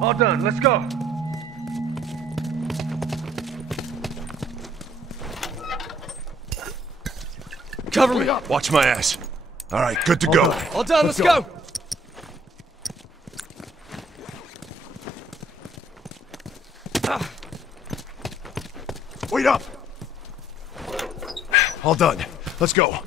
All done. Let's go. Cover me. Up. Watch my ass. All right, good to go. All done, let's, go. Ah. Wait up. All done. Let's go.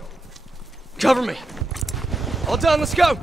Cover me. All done, let's go.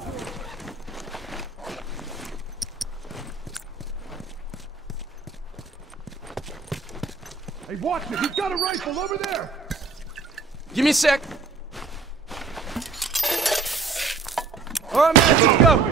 Hey, watch it. He's got a rifle over there. Give me a sec. All right, man, let's go.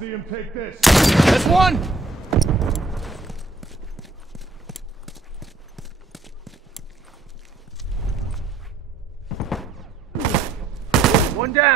See him take this. That's one. One down.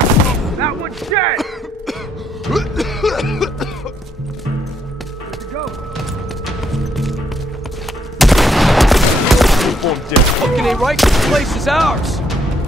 That one's dead. Go. Fucking ain't right, this place is ours.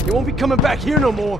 He won't be coming back here no more.